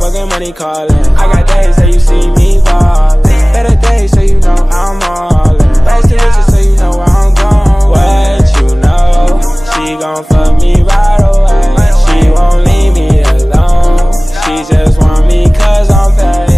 fucking money calling. I got days that you see me ballin'. Better days so you know I'm allin'. Back to riches so you know where I'm going. What you know? She gon' fuck me right away. She won't leave me alone. She just want me cause I'm paid.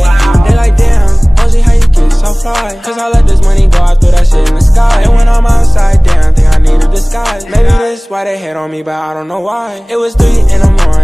They like, damn, Mosey, how you get so fly? Cause I let this money go, I threw that shit in the sky. And when I'm outside, damn, think I need a disguise. Maybe this why they hate on me, but I don't know why. It was three in the morning.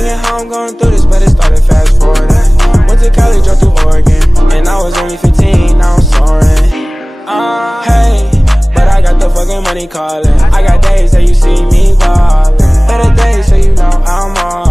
Thinking how I'm going through this, but it started fast forwarding. Went to college, drove through Oregon. And I was only 15, now I'm soaring. Uh, hey, but I got the fucking money calling. I got days that you see me ballin'. Better days, so you know I'm allin'.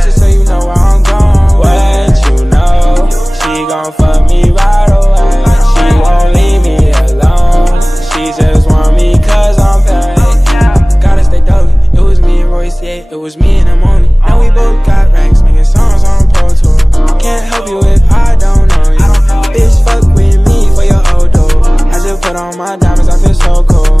put on my diamonds, I feel so cool.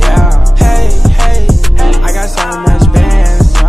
Yeah. Hey, hey, I got so much bands, so.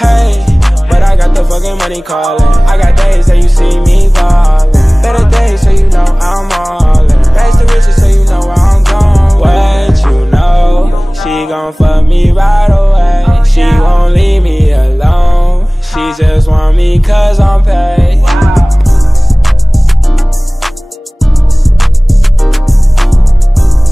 Hey, but I got the fucking money calling. I got days that you see me falling. Better days, so you know I'm all in. Raise the riches, so you know where I'm going. What you know? She gon' fuck me right away. She won't leave me alone. She just want me cause I'm paid.